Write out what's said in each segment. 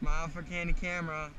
Smile for Candy Camera.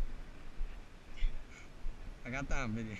I got that on video.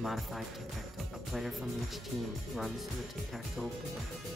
Modified tic-tac-toe. A player from each team runs to the tic-tac-toe board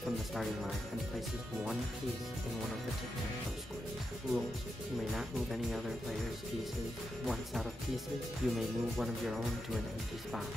from the starting line and places one piece in one of the tic-tac-toe squares. Rules. You may not move any other player's pieces. Once out of pieces, you may move one of your own to an empty spot.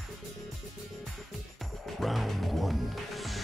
Round one,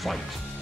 fight!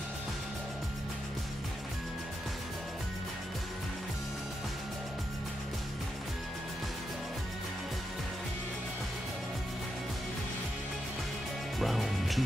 Round two,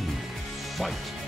fight!